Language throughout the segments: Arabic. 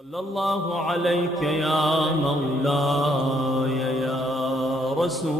صلى الله عليك يا مولاي يا رسول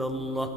الله.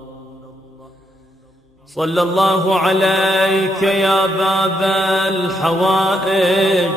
صلى الله عليك يا باب الحوائج.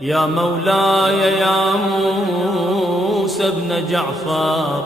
يا مولاي يا موسى بن جعفر.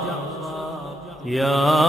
يا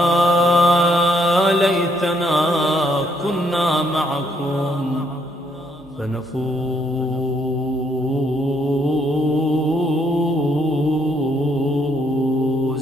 ليتنا كنا معكم. فنفوز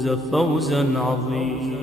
فوزا عظيما.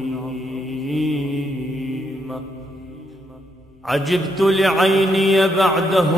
عجبت لعيني بعده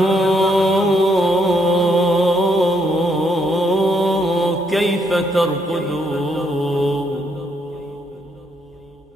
كيف ترقد.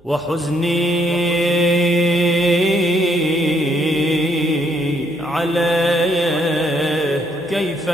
وحزني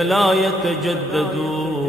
لا يتجدد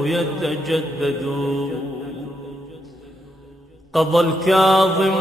يتجدد قضى الكاظم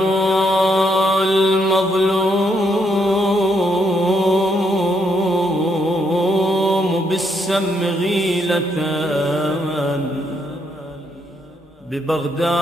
المظلوم بالسم غيلة ببغداد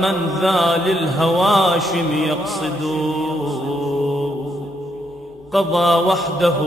من ذا للهواشم يقصد قضى وحده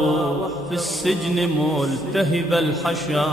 في السجن ملتهب الحشا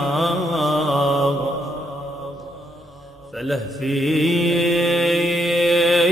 فلهفي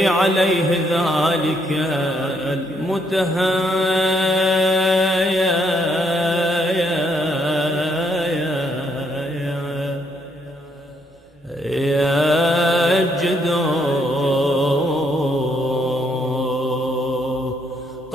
عليه ذلك المتهيأ.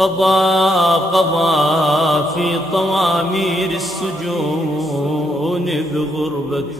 قضى قضى في طوامير السجون بغربة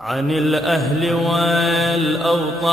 عن الأهل والأوطان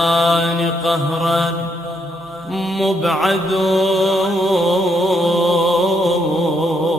قهرا مبعد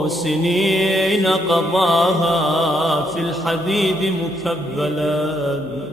سنين قضاها في الحديد مكبلا.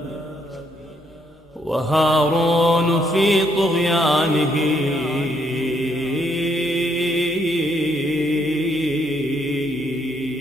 وهارون في طغيانه.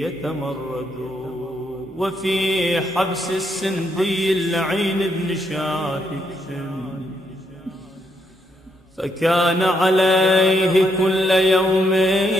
يتمرد وفي حبس السندي اللعين بن شاهد. فكان عليه كل يومين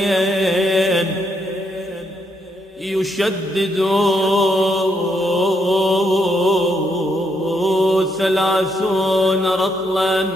يشدد. ثلاثون رطلا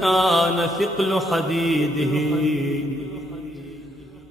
كان ثقل حديده.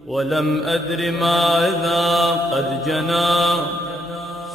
ولم أدر ماذا قد جنى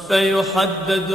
فيحدد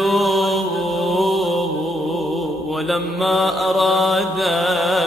ولما أراد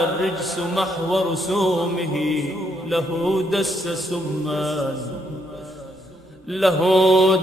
الرجس محو رسومه له دس سمان له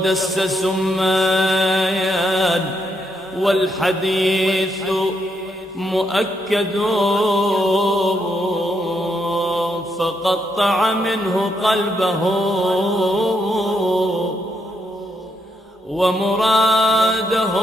دس سمان والحديث مؤكد فقطع منه قلبه ومراده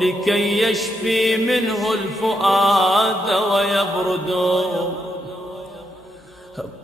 لكي يشفي منه الفؤاد ويبرد.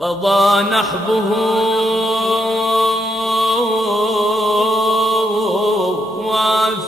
قضى نحبه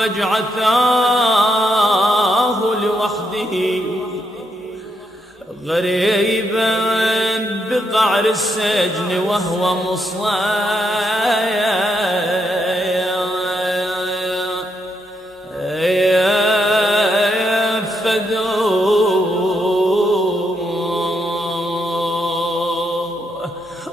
وفجعتاه لوحده. غريبا بقعر السجن وهو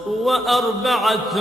وأربعة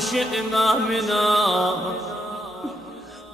بنعش إمامنا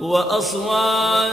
وأصواتهم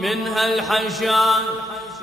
منها الحشا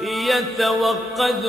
يتوقد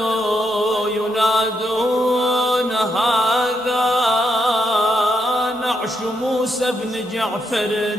ينادون هذا نعش موسى بن جعفر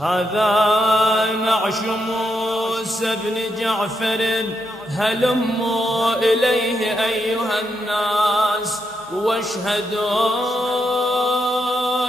هذا نعش موسى بن جعفر هلموا إليه أيها الناس؟ واشهدوا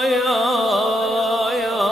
يا يا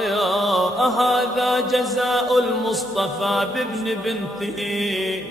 يا جزاء المصطفى بابن بنته.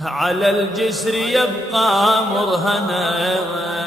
على الجسر يبقى مرهنا.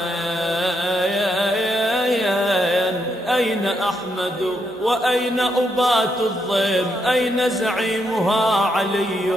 أين أحمد وأين أبات الضيم؟ أين زعيمها علي؟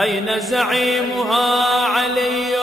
أين زعيمها علي؟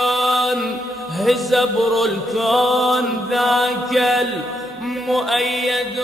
زبر الكون ذاك المؤيد.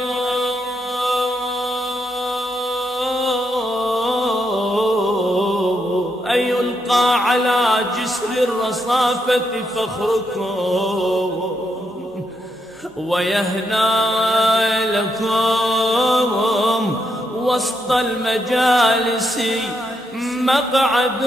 أن يلقى على جسر الرصافة فخركم؟ ويهنى لكم وسط المجالس مقعد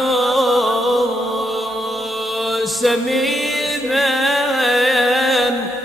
سمينا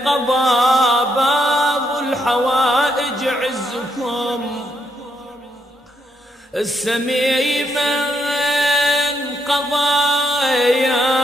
قضى باب الحوائج عزكم. السميما قضايا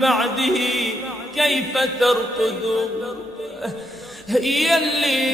بعده كيف ترقدوا يلي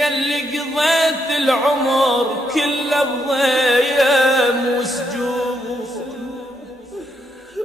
يلي قضيت العمر كله بضيم وسجون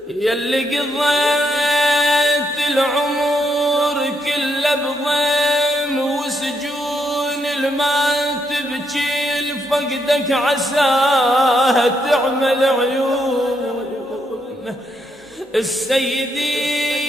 يلي قضيت العمر كله بضيم وسجون. الما تبكي لفقدك عساه تعمل عيون. السيدين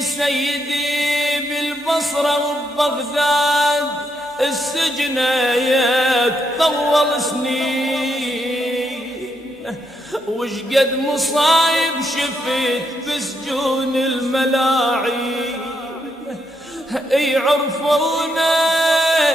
سيدي بالبصرة وبغداد السجن طول سنين. وش قد مصايب شفت بسجون الملاعين. يعرفونا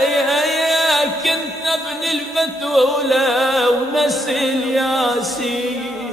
يا كنت ابن الفتولة ونسل ياسين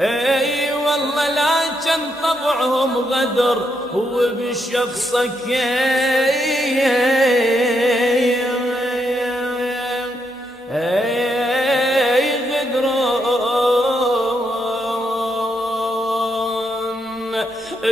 إي والله لا كان طبعهم غدر هو بشخصك.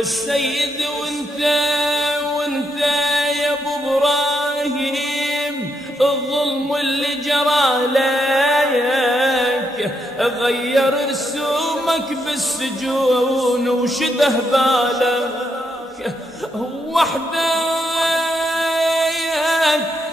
السيد وانت وانت يا أبو إبراهيم الظلم اللي جرى لك غير رسومك بالسجون وشده بالك وحدك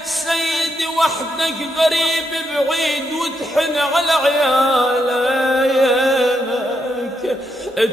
سيدي وحدك غريب بعيد وتحن على عيالك.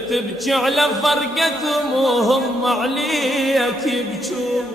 تبكي على فرقتهم وهم عليك يبكون.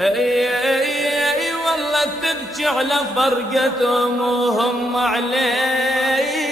أي والله تبكي على فرقتهم وهم عليك.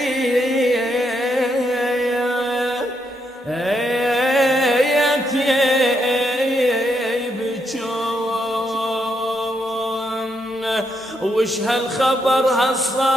وش هالخبر هالصاير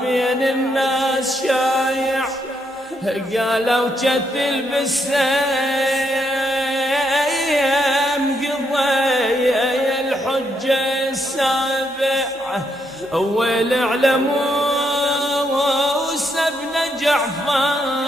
بين الناس شايع؟ قالوا جتل بالسيم قضي الحجة السابع. ويل اعلموا سبنا جعفر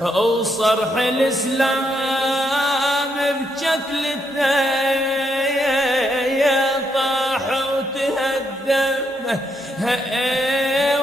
وصرح الاسلام بجتلته طاح وتهدم.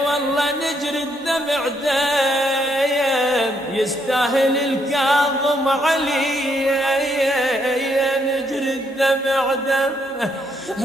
والله نجري الدمع دايم يستاهل الكاظم علي. نجري الدمع دم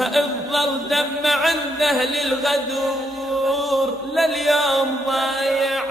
أفضل دم عنده للغدور لليوم ضايع.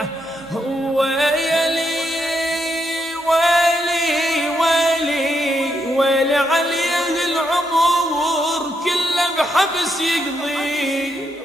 بحبس يقضي.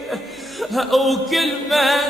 وكل من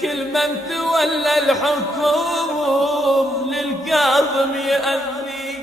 كل من تولى الحكم للكاظم يأذي.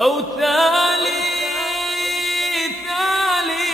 وتالي تالي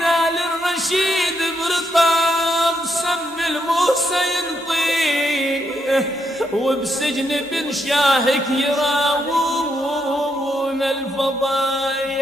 تالي الرشيد برطاب سم الموسى ينطي وبسجن بن شاهك يراوون الفضايع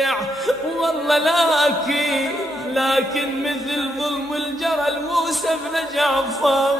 والله لكن لكن مثل ظلم الجرى الموسى بن جعفر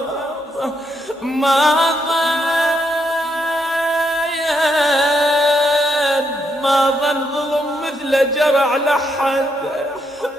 ما ما ظن ظلم مثل جرى لحد.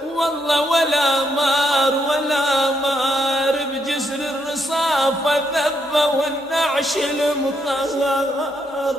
والله ولا مار ولا مار بجسر الرصافة ذبة والنعش المطهر.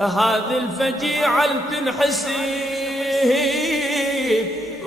هذه الفجيعة تنحسي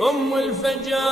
أم الفجايع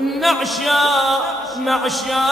نعشا نعشا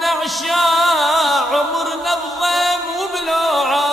نعشا عمرنا بضيم وبلوعة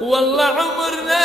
والله عمرنا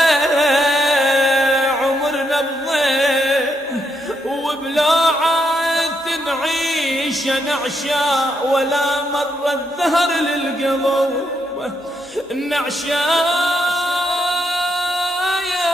عمرنا بضيم وبلوعة نعيش نعشا ولا مر الدهر للقلب. نعشا يا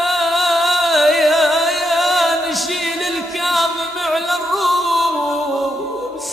يا نشيل الكاظم على الروس.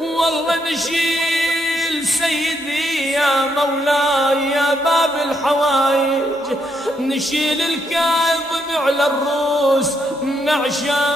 والله نشيل سيدي يا مولاي يا باب الحوايج نشيل الكاظم على الروس. نعشا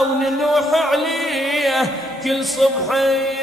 وننوح عليه كل صبحي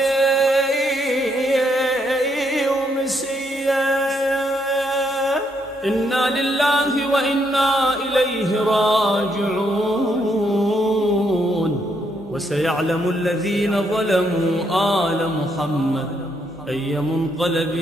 لله وإنا إليه راجعون. وسيعلم الذين ظلموا آل محمد أي منقلب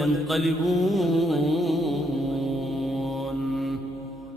ينقلبون.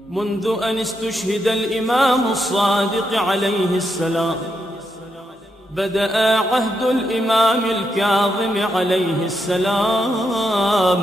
منذ أن استشهد الإمام الصادق عليه السلام بدأ عهد الإمام الكاظم عليه السلام.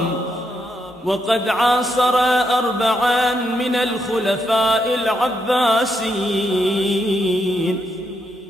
وقد عاصر أربعا من الخلفاء العباسيين.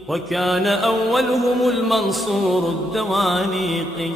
وكان أولهم المنصور الدوانيقي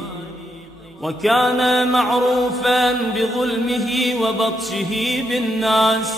وكان معروفا بظلمه وبطشه بالناس.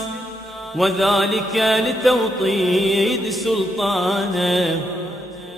وذلك لتوطيد سلطانه.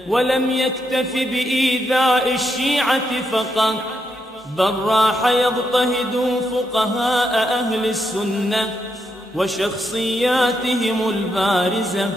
ولم يكتف بإيذاء الشيعة فقط. بل راح يضطهد فقهاء أهل السنة وشخصياتهم البارزة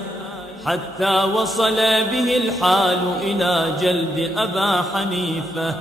حتى وصل به الحال إلى جلد أبا حنيفة.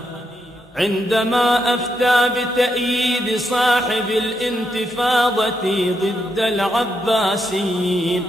عندما أفتى بتأييد صاحب الانتفاضة ضد العباسيين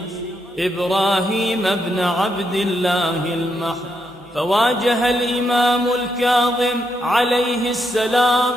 إبراهيم بن عبد الله المحض فواجه الإمام الكاظم عليه السلام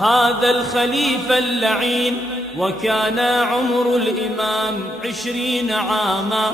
هذا الخليفة اللعين وكان عمر الإمام عشرين عاما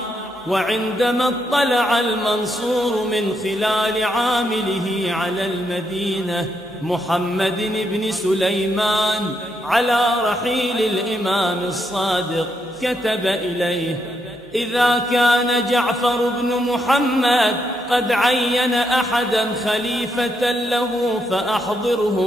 وعندما اطلع المنصور من خلال عامله على المدينة محمد بن سليمان على رحيل الإمام الصادق كتب إليه إذا كان جعفر بن محمد قد عين أحدا خليفة له فأحضره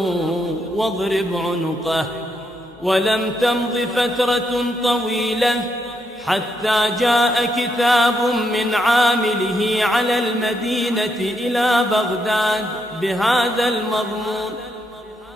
واضرب عنقه ولم تمض فترة طويلة حتى جاء كتاب من عامله على المدينة إلى بغداد بهذا المضمون.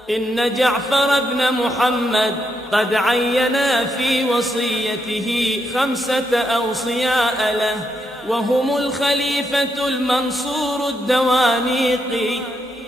إن جعفر بن محمد قد عين في وصيته خمسة أوصياء له وهم الخليفة المنصور الدوانيقي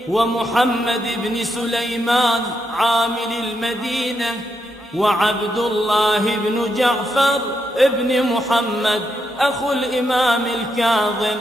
ومحمد بن سليمان عامل المدينة وعبد الله بن جعفر ابن محمد أخو الإمام الكاظم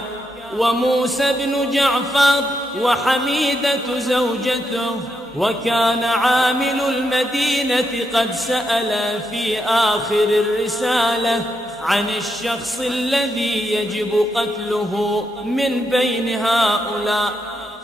وموسى بن جعفر وحميدة زوجته. وكان عامل المدينة قد سأل في آخر الرسالة عن الشخص الذي يجب قتله من بين هؤلاء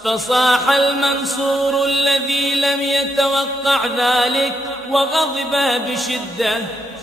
فصاح المنصور الذي لم يتوقع ذلك وغضب بشدة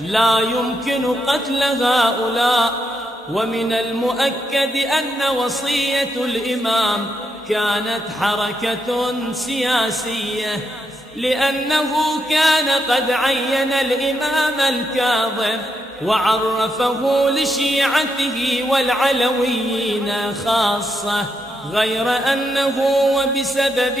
لا يمكن قتل هؤلاء. ومن المؤكد أن وصية الإمام كانت حركة سياسية لأنه كان قد عين الإمام الكاظم وعرفه لشيعته والعلويين خاصة غير أنه وبسبب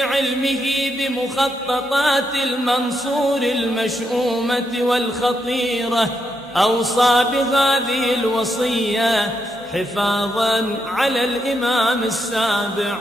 علمه بمخططات المنصور المشؤومة والخطيرة. أوصى بهذه الوصية حفاظا على الإمام السابع.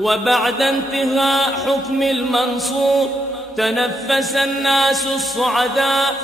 وبعد انتهاء حكم المنصور تنفس الناس الصعداء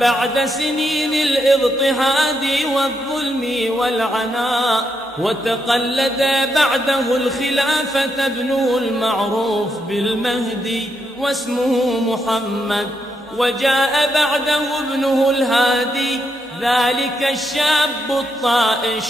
بعد سنين الاضطهاد والظلم والعناء. وتقلد بعده الخلافة ابنه المعروف بالمهدي واسمه محمد. وجاء بعده ابنه الهادي ذلك الشاب الطائش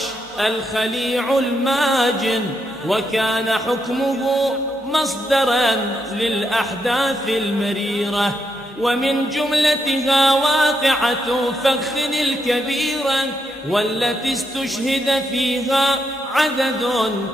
الخليع الماجن وكان حكمه مصدرا للأحداث المريرة. ومن جملتها واقعة فخ الكبيرة والتي استشهد فيها عدد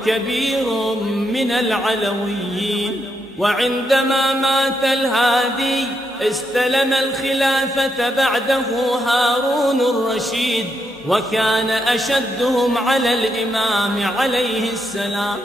كبير من العلويين. وعندما مات الهادي استلم الخلافة بعده هارون الرشيد وكان أشدهم على الإمام عليه السلام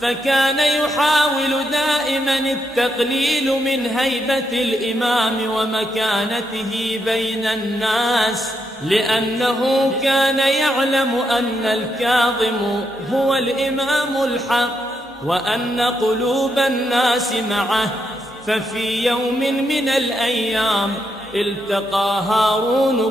فكان يحاول دائما التقليل من هيبة الإمام ومكانته بين الناس لأنه كان يعلم أن الكاظم هو الإمام الحق وأن قلوب الناس معه ففي يوم من الأيام التقى هارون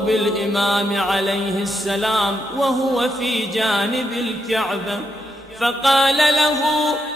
بالإمام عليه السلام وهو في جانب الكعبة. فقال له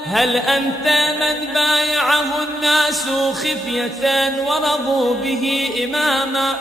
هل أنت من بايعه الناس خفية ورضوا به إماما؟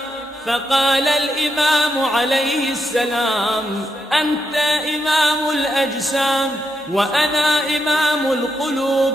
فقال الإمام عليه السلام أنت إمام الأجسام وأنا إمام القلوب.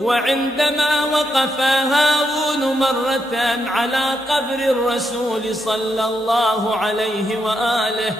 وعندما وقف هارون مرة على قبر الرسول صلى الله عليه وآله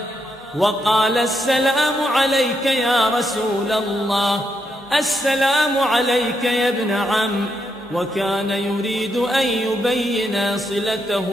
وقال السلام عليك يا رسول الله السلام عليك يا ابن عم وكان يريد أن يبين صلته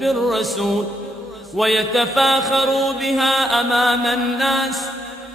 بالرسول ويتفاخر بها أمام الناس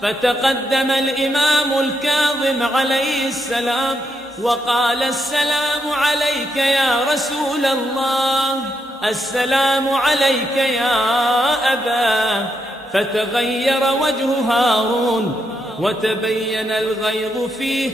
فتقدم الإمام الكاظم عليه السلام وقال السلام عليك يا رسول الله. السلام عليك يا أبا. فتغير وجه هارون وتبين الغيظ فيه.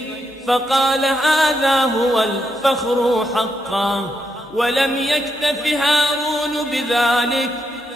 فقال هذا هو الفخر حقا. ولم يكتف هارون بذلك.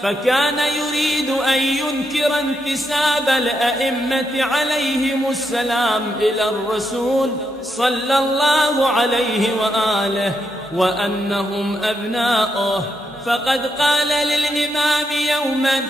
فكان يريد أن ينكر انتساب الأئمة عليهم السلام إلى الرسول صلى الله عليه وآله وأنهم أبناؤه. فقد قال للإمام يوما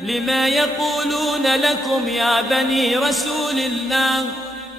لما يقولون لكم يا بني رسول الله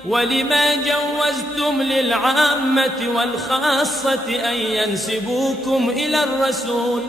ولما جوزتم للعامة والخاصة أن ينسبوكم إلى الرسول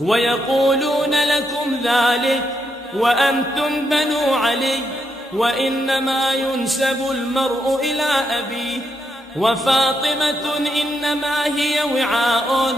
ويقولون لكم ذلك وأنتم بنو علي وإنما ينسب المرء إلى أبيه وفاطمة إنما هي وعاء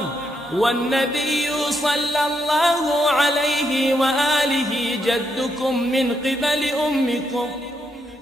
والنبي صلى الله عليه وآله جدكم من قبل أمكم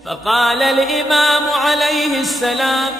فقال الإمام عليه السلام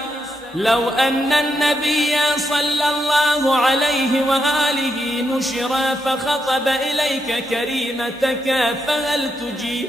لو أن النبي صلى الله عليه وآله نشر فخطب إليك كريمتك فهل تجيب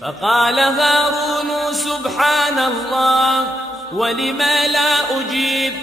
فقال هارون سبحان الله ولما لا أجيب؟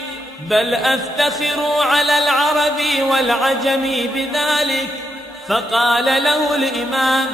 بل أفتخر على العرب والعجم بذلك. فقال له الإمام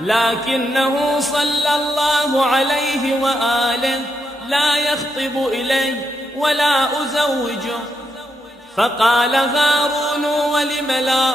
لكنه صلى الله عليه وآله لا يخطب إلي ولا أزوجه فقال هارون ولم لا؟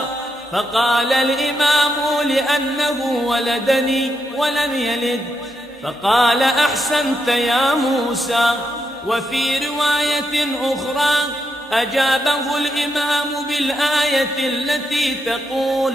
فقال الإمام لأنه ولدني ولم يلد. فقال أحسنت يا موسى. وفي رواية أخرى أجابه الإمام بالآية التي تقول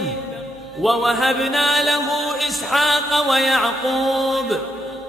ووهبنا له إسحاق ويعقوب.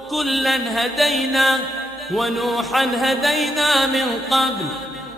كلا هدينا ونوحا هدينا من قبل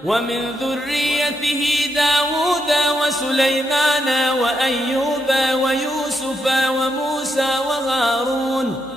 ومن ذريته داود وسليمان وأيوب ويوسف يوسف وموسى وهارون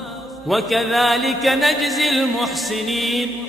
وكذلك نجزي المحسنين.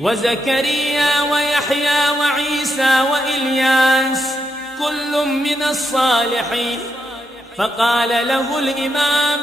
وزكريا ويحيى وعيسى وإلياس كل من الصالحين. فقال له الإمام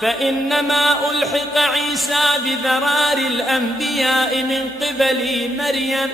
فإنما ألحق عيسى بذرار الأنبياء من قبل مريم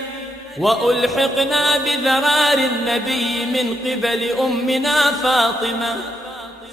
وألحقنا بذرار النبي من قبل أمنا فاطمة.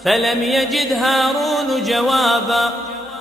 فلم يجد هارون جوابا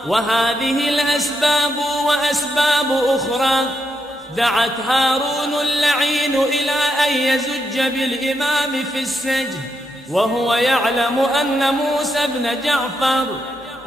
وهذه الأسباب وأسباب أخرى. دعت هارون اللعين إلى أن يزج بالإمام في السجن وهو يعلم أن موسى بن جعفر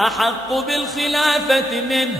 أحق بالخلافة منه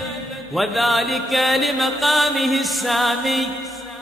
وذلك لمقامه السامي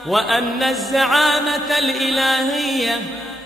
وأن الزعامة الإلهية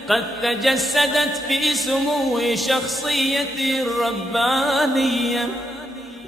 قد تجسدت في سمو شخصية الربانية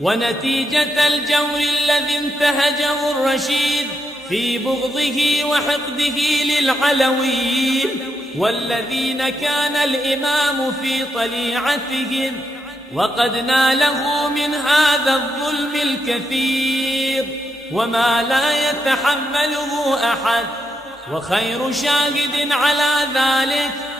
ونتيجة الجور الذي انتهجه الرشيد في بغضه وحقده للعلويين والذين كان الإمام في طليعتهم وقد ناله من هذا الظلم الكثير وما لا يتحمله أحد. وخير شاهد على ذلك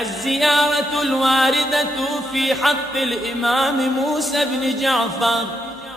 الزيارة الواردة في حق الإمام موسى بن جعفر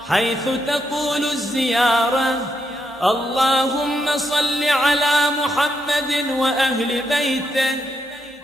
حيث تقول الزيارة اللهم صل على محمد وأهل بيته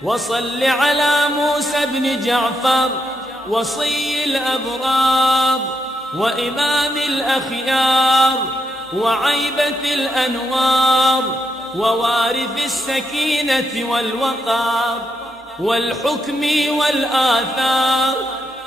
وصل على موسى بن جعفر وصي الأبرار وإمام الأخيار وعيبة الأنوار ووارث السكينة والوقار والحكم والآثار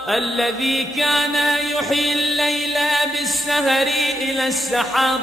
الذي كان يحيي الليل بالسهر إلى السحر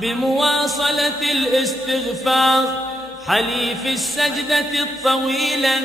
بمواصلة الاستغفار حليف السجدة الطويلة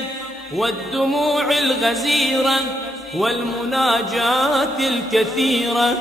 والدموع الغزيرة والمناجاة الكثيرة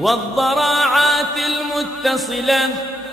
والضراعات المتصلة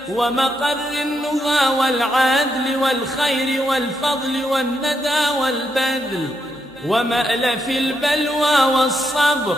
ومقر النهى والعدل والخير والفضل والندى والبذل ومألف البلوى والصبر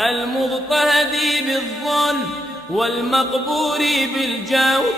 المضطهد بالظلم والمقبور بالجور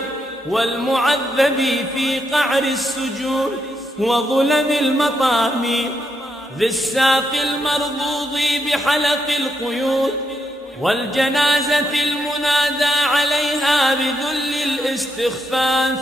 والمعذب في قعر السجون وظلم المطامي ذي الساق المرضوض بحلق القيود والجنازة المنادى عليها بذل الاستخفاف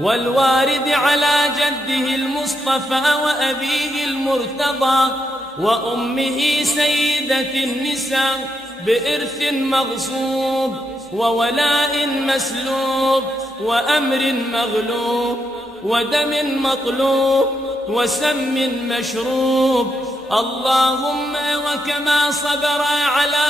والوارد على جده المصطفى وأبيه المرتضى وأمه سيدة النساء بإرث مغصوب وولاء مسلوب وأمر مغلوب ودم مطلوب وسم مشروب. اللهم وكما صبر على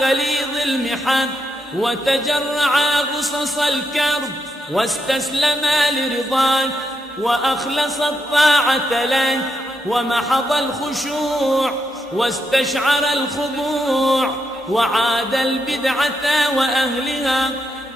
غليظ المحن وتجرع قصص الكرب واستسلم لرضاك وأخلص الطاعة لك ومحض الخشوع واستشعر الخضوع وعاد البدعة وأهلها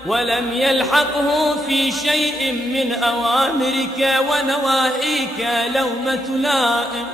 ولم يلحقه في شيء من أوامرك ونواهيك لومة لائم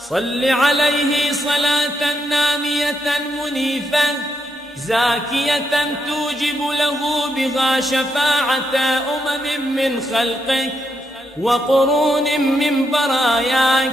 صل عليه صلاة نامية منيفة زاكية توجب له بها شفاعة أمم من خلقك وقرون من براياك.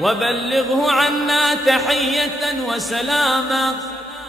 وبلغه عنا تحية وسلاما.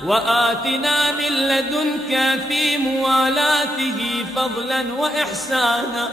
وآتنا من لدنك في موالاته فضلا وإحسانا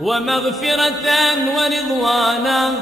ومغفرة ورضوانا.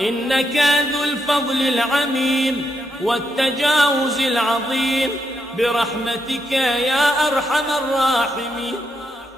إنك ذو الفضل العميم والتجاوز العظيم. برحمتك يا أرحم الراحمين.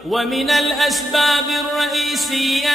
ومن الأسباب الرئيسية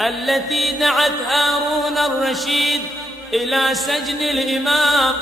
التي دعت هارون الرشيد إلى سجن الإمام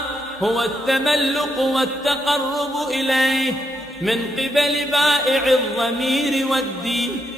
هو التملق والتقرب إليه من قبل بائع الضمير والدين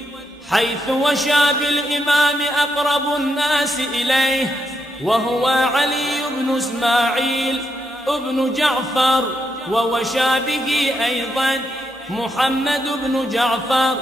حيث وشى بالإمام أقرب الناس إليه وهو علي بن إسماعيل ابن جعفر ووشى به أيضا محمد بن جعفر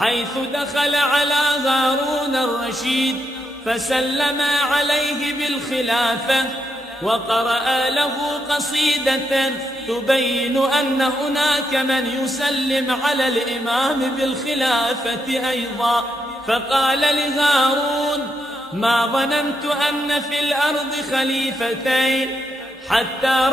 حيث دخل على هارون الرشيد فسلم عليه بالخلافة وقرأ له قصيدة تبين أن هناك من يسلم على الإمام بالخلافة أيضا. فقال لهارون ما ظننت أن في الأرض خليفتين. حتى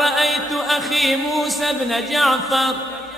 رأيت أخي موسى بن جعفر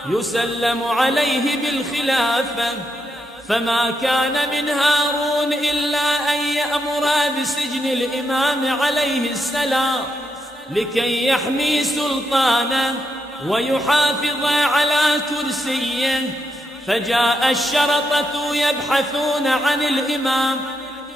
يسلم عليه بالخلافة. فما كان من هارون إلا أن يأمر بسجن الإمام عليه السلام لكي يحمي سلطانه ويحافظ على كرسيه. فجاء الشرطة يبحثون عن الإمام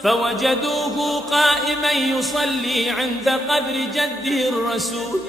فوجدوه قائما يصلي عند قبر جده الرسول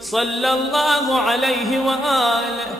صلى الله عليه وآله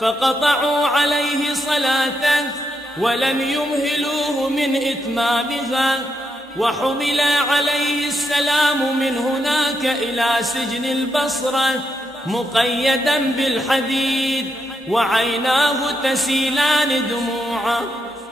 فقطعوا عليه صلاة ولم يمهلوه من إتمامها وحمل عليه السلام من هناك إلى سجن البصرة مقيدا بالحديد وعيناه تسيلان دموعا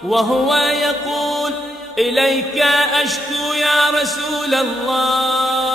وهو يقول إليك أشكو يا رسول الله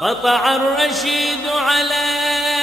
قطع الرشيد علي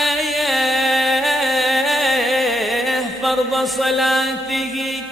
صلاته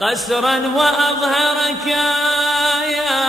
قسرا وأظهرك يا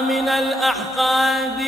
من الأحقاد.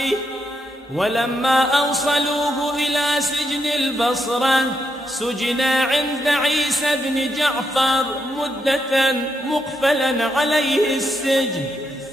ولما أوصلوه إلى سجن البصرة سجن عند عيسى بن جعفر مدة مقفلا عليه السجن.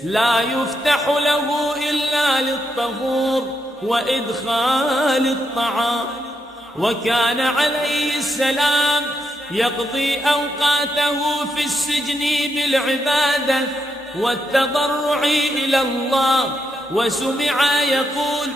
لا يفتح له إلا للطهور وإدخال الطعام. وكان عليه السلام يقضي أوقاته في السجن بالعبادة والتضرع إلى الله. وسمع يقول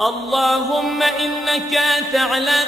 اللهم إنك تعلم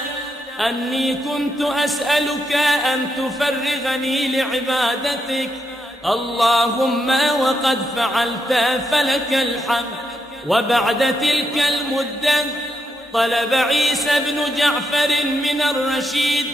أني كنت أسألك أن تفرغني لعبادتك. اللهم وقد فعلت فلك الحمد وبعد تلك المدة طلب عيسى بن جعفر من الرشيد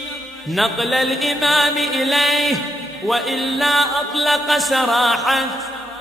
نقل الإمام إليه وإلا أطلق سراحة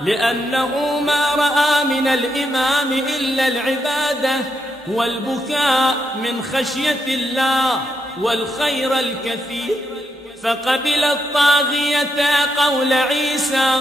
لأنه ما رأى من الإمام إلا العبادة والبكاء من خشية الله والخير الكثير. فقبل الطاغية قول عيسى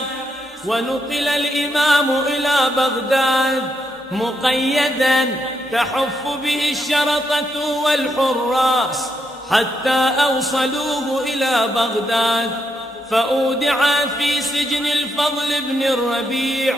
ونقل الإمام إلى بغداد مقيدا تحف به الشرطة والحراس حتى أوصلوه إلى بغداد. فأودع في سجن الفضل بن الربيع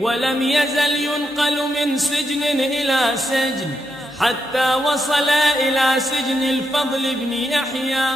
ولم يزل ينقل من سجن إلى سجن حتى وصل إلى سجن الفضل بن يحيى.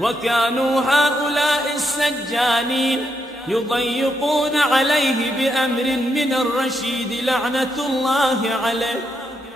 وكانوا هؤلاء السجانين يضيقون عليه بأمر من الرشيد لعنة الله عليه.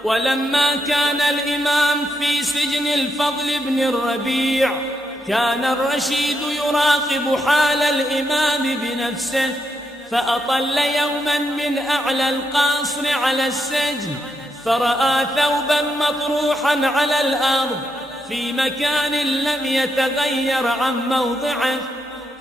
ولما كان الإمام في سجن الفضل بن الربيع كان الرشيد يراقب حال الإمام بنفسه فأطل يوما من أعلى القاصر على السجن فرأى ثوبا مطروحا على الأرض في مكان لم يتغير عن موضعه.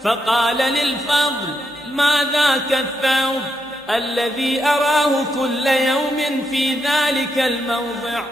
فقال للفضل ما ذاك الثوب الذي أراه كل يوم في ذلك الموضع؟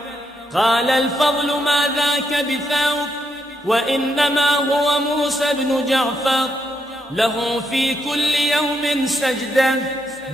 قال الفضل ما ذاك بثوب وإنما هو موسى بن جعفر له في كل يوم سجدة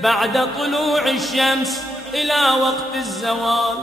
بعد طلوع الشمس إلى وقت الزوال.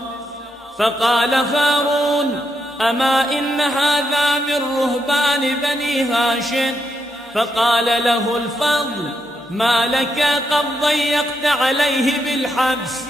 فقال هارون أما إن هذا من رهبان بني هاشم؟ فقال له الفضل ما لك قد ضيقت عليه بالحبس؟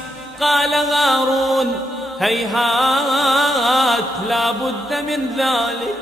قال هارون هيهات لا بد من ذلك.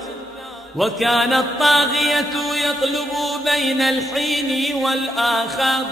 وكان الطاغية يطلب بين الحين والآخر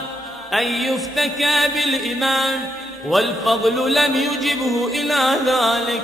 أن يفتكى بالإمام والفضل لم يجبه إلى ذلك.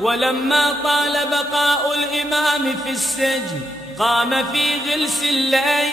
ولما طال بقاء الإمام في السجن قام في غلس الليل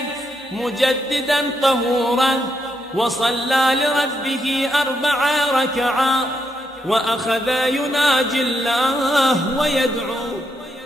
مجددا طهورا وصلى لربه أربع ركعات وأخذ يناجي الله ويدعو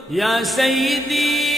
يا سيدي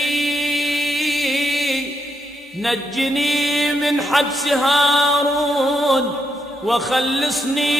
نجني من حبس هارون وخلصني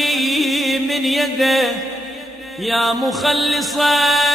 من يده يا مخلص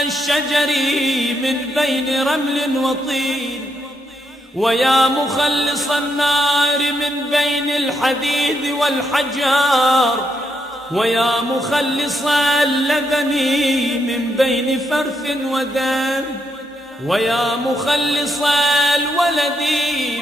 الشجر من بين رمل وطين ويا مخلص النار من بين الحديد والحجار ويا مخلص اللبن من بين فرث ودم ويا مخلص الولد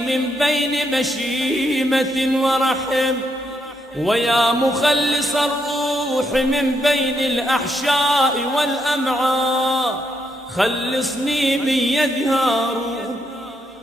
من بين مشيمة ورحم ويا مخلص الروح من بين الأحشاء والأمعاء. خلصني من يد هارون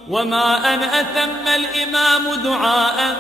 وما أن أتم الإمام دعاء.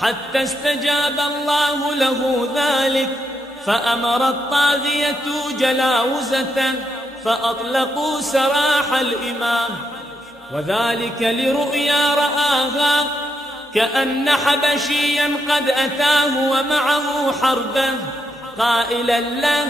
حتى استجاب الله له ذلك فأمر الطاغية جلاوزة فأطلقوا سراح الإمام. وذلك لرؤيا رآها كأن حبشيا قد أتاه ومعه حربا. قائلا له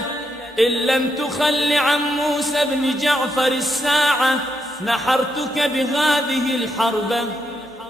إن لم تخل عن موسى بن جعفر الساعة نحرتك بهذه الحربة.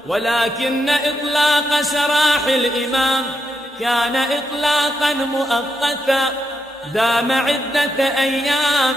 ولكن إطلاق سراح الإمام كان إطلاقا مؤقتا. دام عدة أيام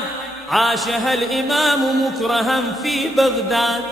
عاشها الإمام مكرها في بغداد.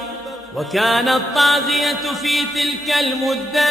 وكان الطاغية في تلك المدة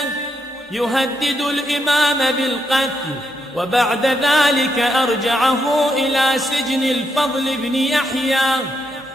يهدد الإمام بالقتل. وبعد ذلك أرجعه إلى سجن الفضل بن يحيى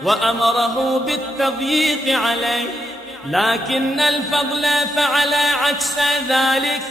وأمره بالتضييق عليه. لكن الفضل فعل عكس ذلك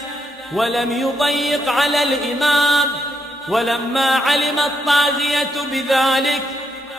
ولم يضيق على الإمام. ولما علم الطاغية بذلك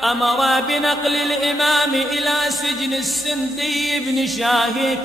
أمر بنقل الإمام إلى سجن السندي بن شاهك.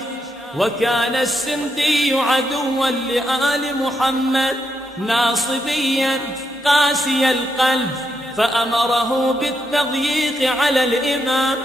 وكان السندي عدوا لآل محمد. ناصبيا قاسي القلب فأمره بالتضييق على الإمام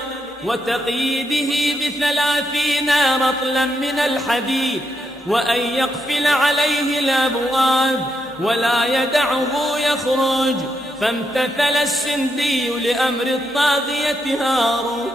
وتقييده بثلاثين رطلا من الحديد وأن يقفل عليه الأبواب ولا يدعه يخرج فامتثل السندي لأمر الطاغية هارون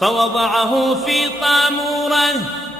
فوضعه في طامورة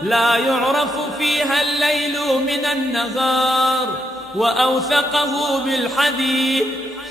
لا يعرف فيها الليل من النهار وأوثقه بالحديد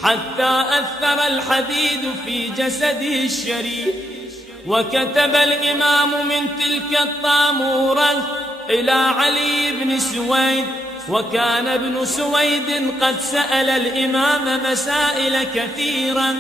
حتى أثر الحديد في جسده الشريف. وكتب الإمام من تلك الطامورة إلى علي بن سويد وكان ابن سويد قد سأل الإمام مسائل كثيرا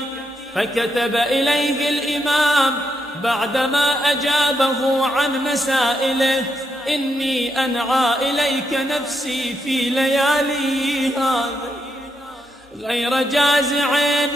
فكتب إليه الإمام بعدما أجابه عن مسائله. إني أنعى إليك نفسي في ليالي هذا. غير جازع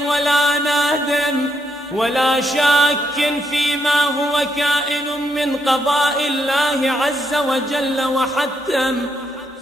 ولا نادم ولا شاك فيما هو كائن من قضاء الله عز وجل وحتم.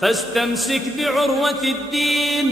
فاستمسك بعروة الدين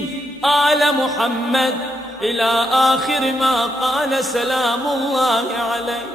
آل محمد إلى آخر ما قال سلام الله عليه.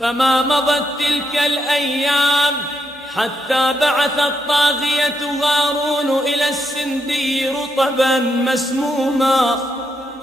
فما مضت تلك الأيام حتى بعث الطاغية هارون إلى السندي رطبا مسموما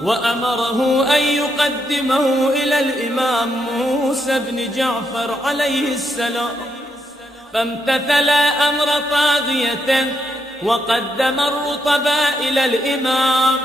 وأمره أن يقدمه إلى الإمام موسى بن جعفر عليه السلام. فامتثل أمر طاغية وقدم الرطب إلى الإمام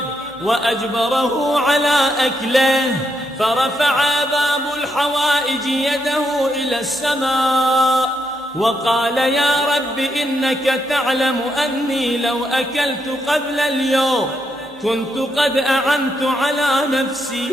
وأجبره على أكله فرفع باب الحوائج يده إلى السماء. وقال يا رب إنك تعلم أني لو أكلت قبل اليوم كنت قد أعنت على نفسي.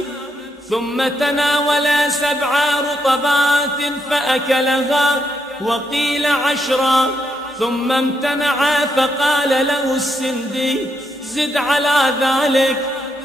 ثم تناول سبع رطبات فأكلها وقيل عشرا. ثم امتنع فقال له السندي زد على ذلك.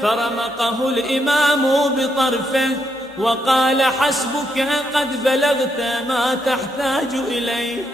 فرمقه الإمام بطرفه. وقال حسبك قد بلغت ما تحتاج إليه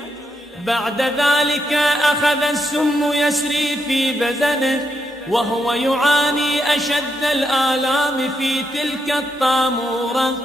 بعد ذلك أخذ السم يسري في بدنه وهو يعاني أشد الآلام في تلك الطامورة.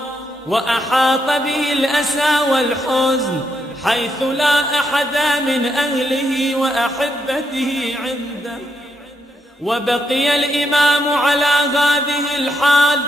وأحاط به الأسى والحزن حيث لا أحد من أهله وأحبته عنده. وبقي الإمام على هذه الحال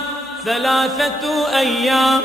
ثلاثة أيام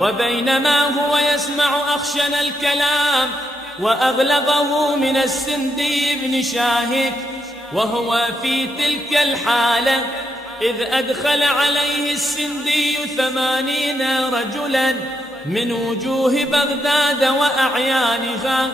وبينما هو يسمع أخشن الكلام وأغلظه من السندي بن شاهك وهو في تلك الحالة إذ أدخل عليه السندي ثمانين رجلا من وجوه بغداد وأعيانها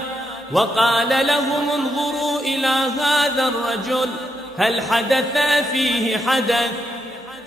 وقال لهم انظروا إلى هذا الرجل هل حدث فيه حدث؟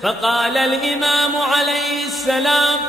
فقال الإمام عليه السلام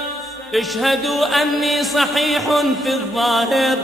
اشهدوا أني صحيح في الظاهر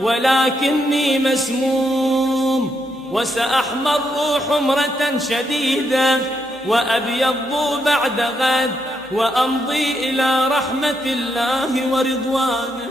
ولكني مسموم وسأحمر حمرة شديدة وأبيض بعد غد وأمضي إلى رحمة الله ورضوانه.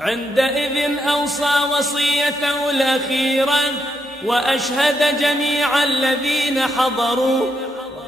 عندئذ أوصى وصيته الأخيرة وأشهد جميع الذين حضروا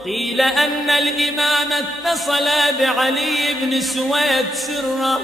قيل أن الإمام اتصل بعلي بن سويد سرا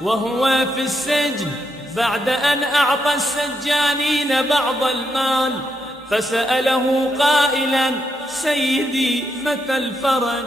وهو في السجن بعد أن أعطى السجانين بعض المال فسأله قائلا سيدي متى الفرج؟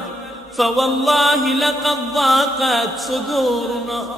فوالله لقد ضاقت صدورنا.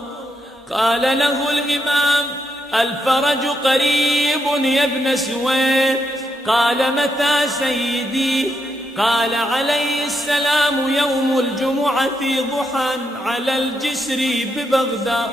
قال له الإمام الفرج قريب يا ابن سويد. قال متى سيدي؟ قال عليه السلام يوم الجمعة ضحى على الجسر ببغداد.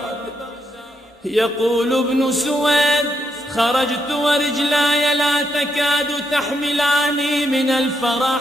يقول ابن سويد خرجت ورجلاي لا تكاد تحملاني من الفرح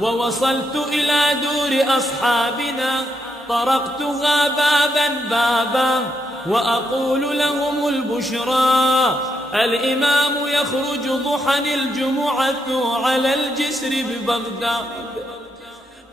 ووصلت إلى دور أصحابنا. طرقتها بابا بابا وأقول لهم البشرى. الإمام يخرج ضحى الجمعة على الجسر ببغداد.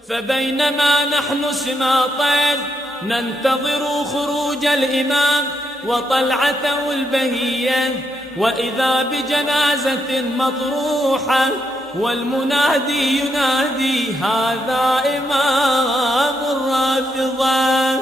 فبينما نحن سماطين ننتظر خروج الإمام وطلعته البهية. وإذا بجنازة مطروحة والمنادي ينادي هذا إمام الرافضة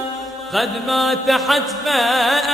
قد مات حتفا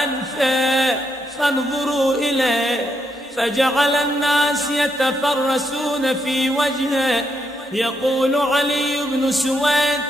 أنفا فانظروا إليه فجعل الناس يتفرسون في وجهه. يقول علي بن سويد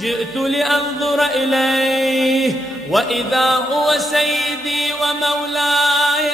جئت لأنظر إليه. وإذا هو سيدي ومولاي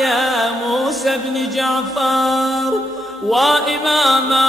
يا موسى بن جعفر وإماما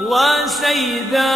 وسيدا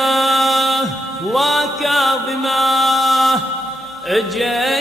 وكاظما. جاي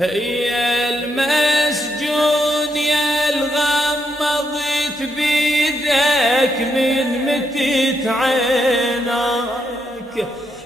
يا المسجون يا الغمضت بيدك من متت عينك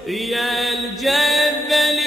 يا الجبل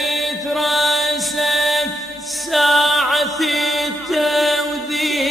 تراسك ساعة التوديع.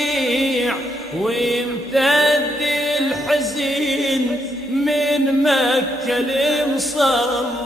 وامتد الحزين من مكة لمصلاياك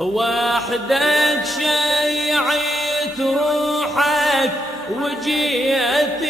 وحدك شيعت روحك وجيت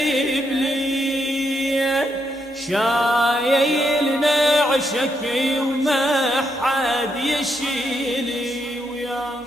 بلي شايل نعشك وما حد يشيلي وياك.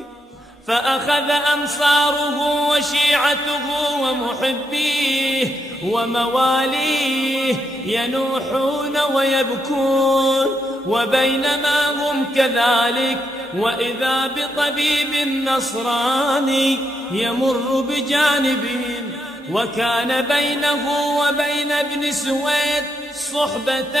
فأخذ أنصاره وشيعته ومحبيه. ومواليه ينوحون ويبكون وبينما هم كذلك وإذا بطبيب نصراني يمر بجانبهم وكان بينه وبين ابن سويد صحبة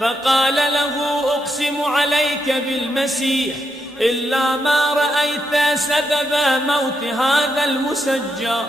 فقال له أقسم عليك بالمسيح إلا ما رأيت سبب موت هذا المسجى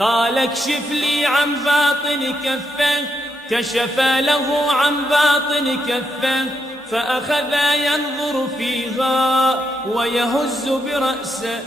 قال اكشف لي عن باطن كفه كشف له عن باطن كفه فأخذ ينظر فيها ويهز برأسه.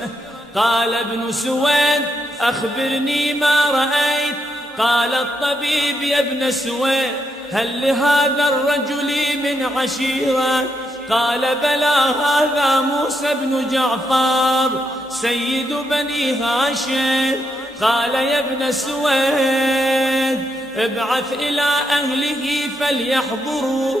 قال ابن سويد أخبرني ما رأيت. قال الطبيب يا ابن سويد هل لهذا الرجل من عشيرة؟ قال بلى هذا موسى بن جعفر سيد بني هاشم. قال يا ابن سويد ابعث إلى أهله فليحضروا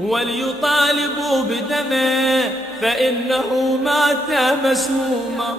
وليطالبوا بدمه فإنه مات مسموما.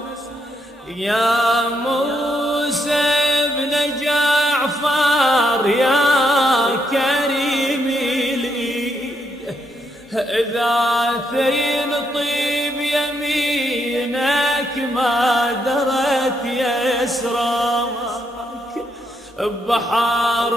يا موسى ابن جعفر يا كريم إذا ثين طيب يمينك ما درت يسرك ببحر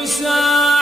وبساحلك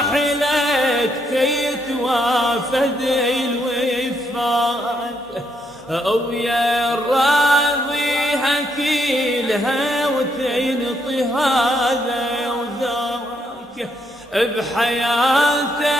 تتوافد الوفات أو يا الراضي هكيلها وتنطي هذا وذاك. بحياتك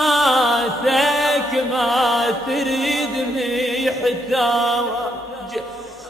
وبمماتك ما تريدني حتاج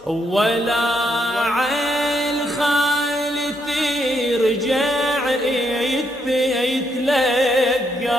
ولا عين خالتي رجع يتلقاك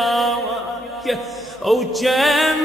وكم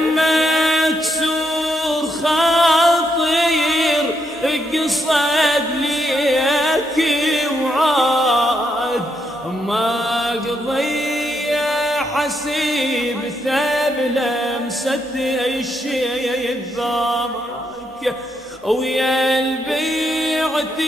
ويا البيعة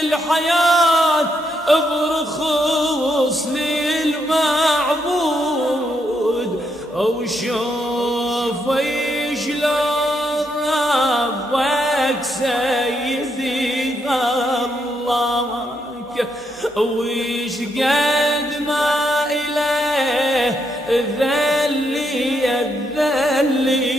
الحياة برخص للمعبود.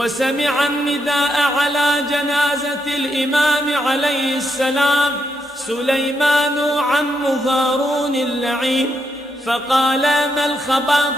وسمع النداء على جنازة الإمام عليه السلام سليمان عم هارون اللعين. فقال ما الخبر؟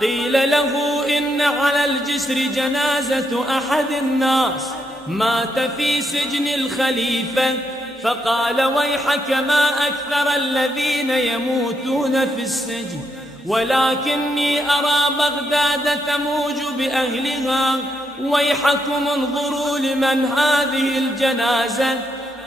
قيل له إن على الجسر جنازة أحد الناس مات في سجن الخليفة. فقال ويحك ما أكثر الذين يموتون في السجن. ولكني أرى بغداد تموج بأهلها ويحكم انظروا لمن هذه الجنازة.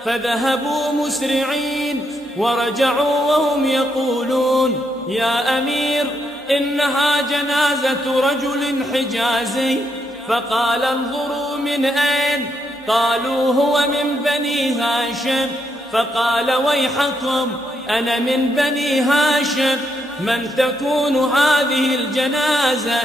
فذهبوا مسرعين ورجعوا وهم يقولون يا أمير إنها جنازة رجل حجازي. فقال انظروا من أين؟ قالوا هو من بني هاشم. فقال ويحكم أنا من بني هاشم. من تكون هذه الجنازة؟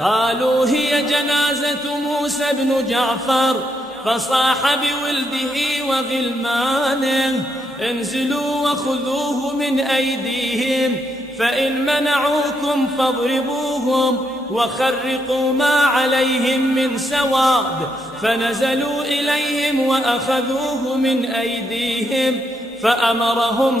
قالوا هي جنازة موسى بن جعفر فصاح بولده وغلمانه. انزلوا وخذوه من أيديهم فإن منعوكم فاضربوهم وخرقوا ما عليهم من سواد. فنزلوا إليهم وأخذوه من أيديهم فأمرهم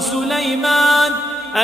سليمان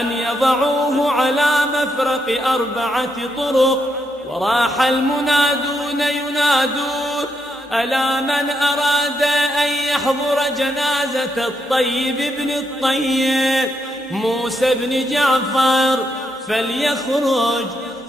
أن يضعوه على مفرق أربعة طرق. وراح المنادون ينادون ألا من أراد أن يحضر جنازة الطيب بن الطيب؟ موسى بن جعفر فليخرج.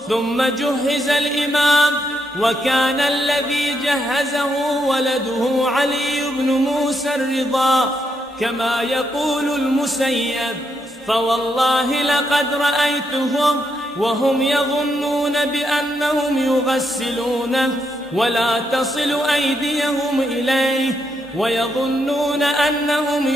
ثم جهز الإمام وكان الذي جهزه ولده علي بن موسى الرضا. كما يقول المسيب فوالله لقد رأيتهم وهم يظنون بأنهم يغسلونه ولا تصل أيديهم إليه ويظنون أنهم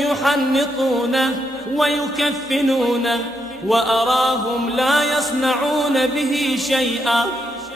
يحنطونه ويكفنونه وأراهم لا يصنعون به شيئا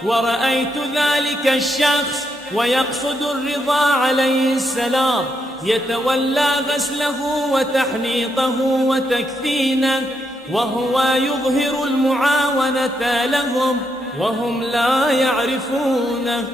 ورأيت ذلك الشخص ويقصد الرضا عليه السلام يتولى غسله وتحنيطه وتكفينه وهو يظهر المعاونة لهم وهم لا يعرفونه.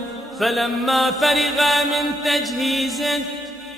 فلما فرغ من تجهيزه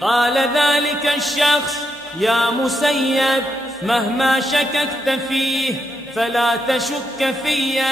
قال ذلك الشخص يا مسيب مهما شككت فيه فلا تشك في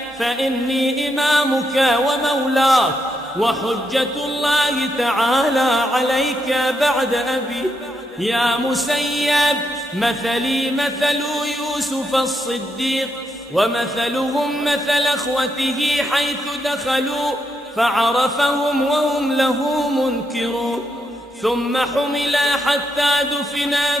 فإني إمامك ومولاك. وحجة الله تعالى عليك بعد أبي. يا مسيب مثلي مثل يوسف الصديق ومثلهم مثل أخوته حيث دخلوا فعرفهم وهم له منكرون. ثم حملا حتى دفنا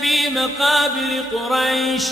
في مقابر قريش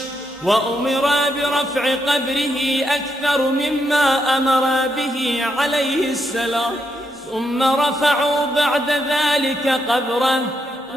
وأمر برفع قبره أكثر مما أمر به عليه السلام. ثم رفعوا بعد ذلك قبره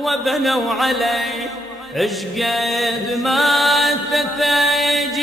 وبنوا عليه عشقد ما تتجيال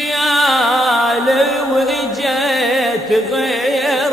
وإجت غير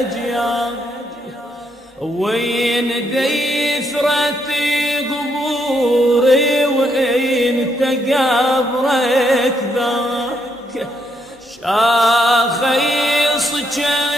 أجيال وين ديثرة قبوري وين تقبرك ذاك؟ شاخيص كان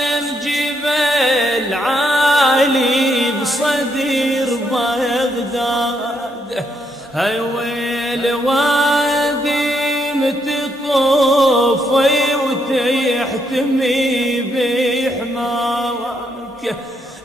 هاي ويل وادي متطوفي وتيحتمي بحماك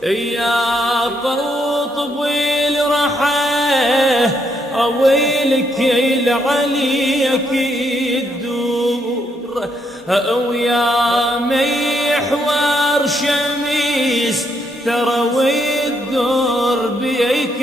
يا قرطب الرحى ويلك عليك الدور. ويا محور شميس ترى والدور بيك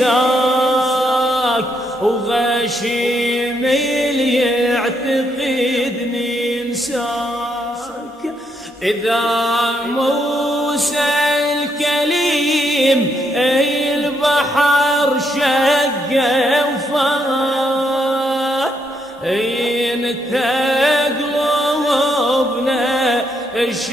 ننساك وغشيم اللي يعتقدني انساك إذا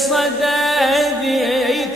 الصدى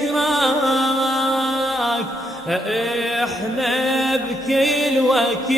ذكراك. إحنا بكل وقت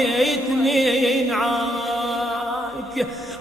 ننعاك.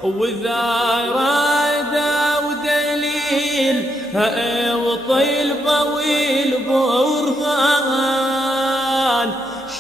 وإذا رادوا دليل وطلبه والبرهان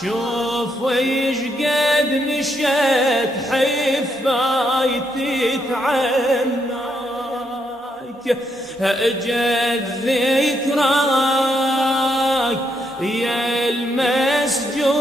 شوف ويش قد مشت حفاي تتعناك اجت ذكراك يا المسجون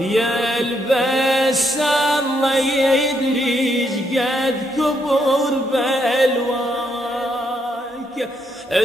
يا البس الله يدري قد كبر بلواك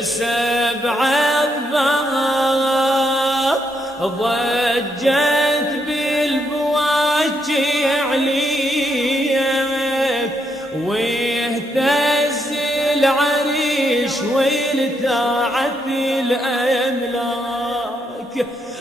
سبع الضغط ضجت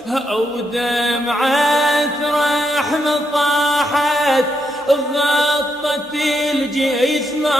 أو دمعة رحمة طاحت غطت الجثمان.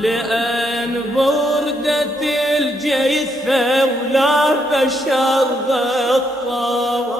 لأن بردت الجثة ولا بشر غطاك.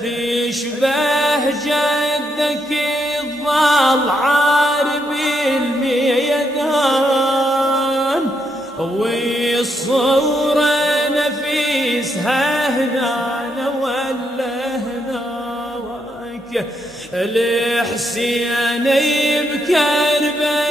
تشبه جدك الضال عارب الميدان. والصورة نفيسها هنا ولا هناك الحسين بكربلاء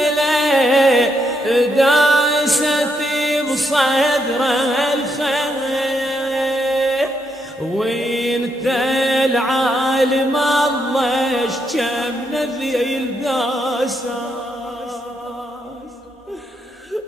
داست بصدره الخير. وانت العالم الله اشكم نذيل داساس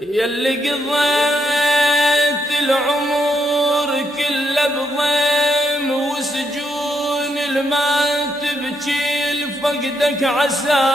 يلي قضيت العمر بضيم وسجون الما تبكي لفقدك عسى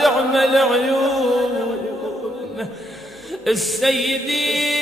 تعمل عيون. السيدي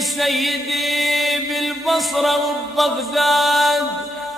سيدي بالبصرة وبغداد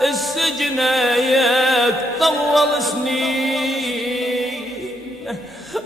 السجن ياك طول سنين.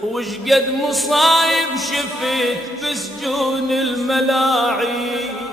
وش قد مصايب شفت بسجون الملاعين.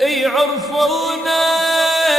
يعرفونا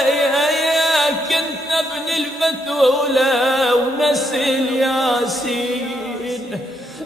يا كنت ابن البتولة ونسل ياسين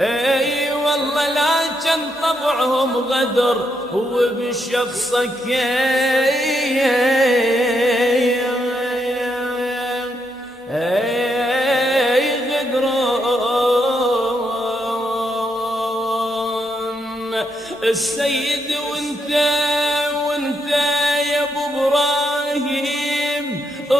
اي والله لا كان طبعهم غدر هو بشخصك. السيد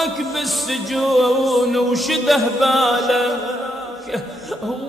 رسومك بالسجون وشده بالك.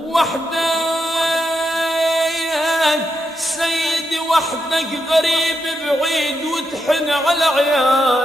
وحدك سيدي وحدك غريب بعيد وتحن على عيالك.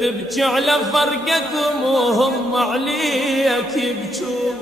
تبكي على فرقتهم وهم عليك يبكون.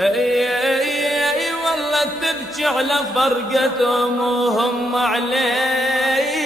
اي اي أي والله تبكي على فرقتهم وهم عليك.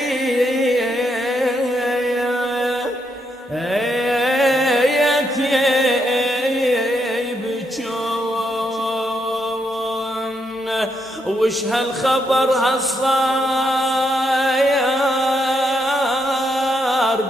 هالخبر هالصاير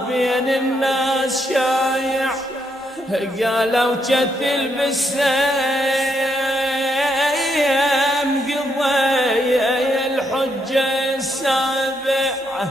بين الناس شايع. قالوا كتل بالسيم قضي الحجة السابعة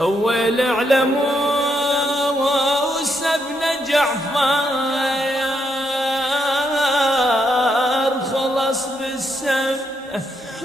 ويل اعلموا وسبنا جعفر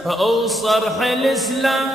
وصرح الاسلام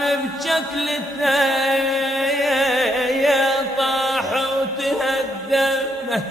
بشكلته طاح وتهدم.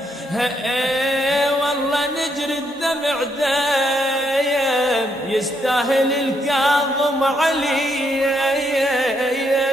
والله نجري الدمع دايم يستاهل الكاظم علي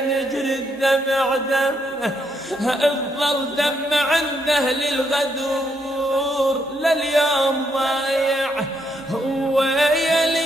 نجري الدمع دم الظل دم عنده للغدور لليوم ضايع ويلي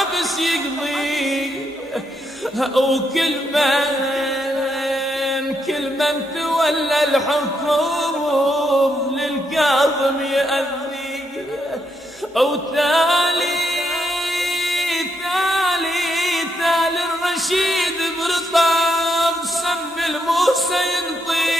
بحبس يقضي. وكل من كل من تولى الحكم للكاظم يأذي. وتالي تالي تالي الرشيد برطام سم الموسى ينطي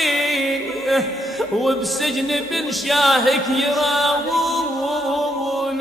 وبسجن بن شاهك يراوون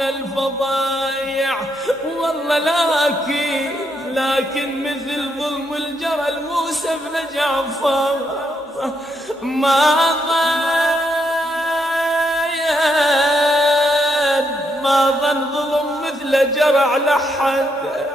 الفضايع. والله لكن لكن مثل ظلم الجرى الموسى بن جعفر ما ضايع ما ظن ظلم مثل جرى على حد.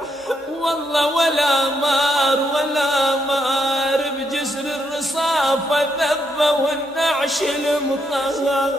والله ولا مار ولا مار بجسر الرصافة ذبه والنعش المطهر.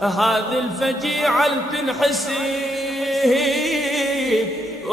هذه الفجيعة تنحسيب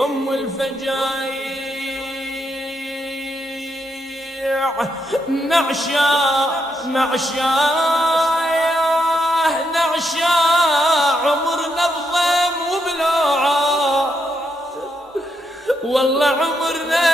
أم الفجايع نعشا نعشا نعشا عمرنا بضيم وبلوعة والله عمرنا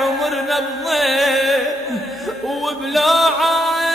عمرنا بضيم وبلوعة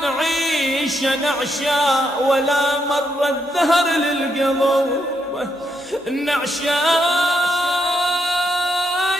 نعيش نعشا ولا مر الدهر للقلب. نعشا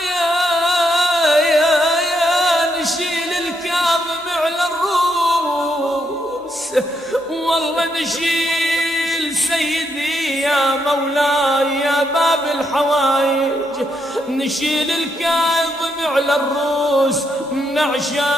يا يا يا نشيل الكاظم على الروس. والله نشيل سيدي يا مولاي يا باب الحوايج نشيل الكاظم على الروس. نعشا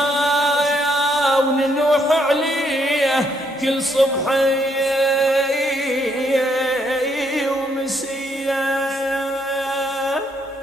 وننوح عليه كل صبح ومسيا.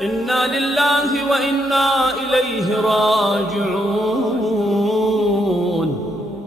إنا لله وإنا إليه راجعون.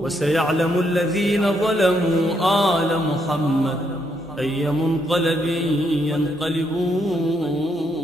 وسيعلم الذين ظلموا آل محمد أي منقلب ينقلبون.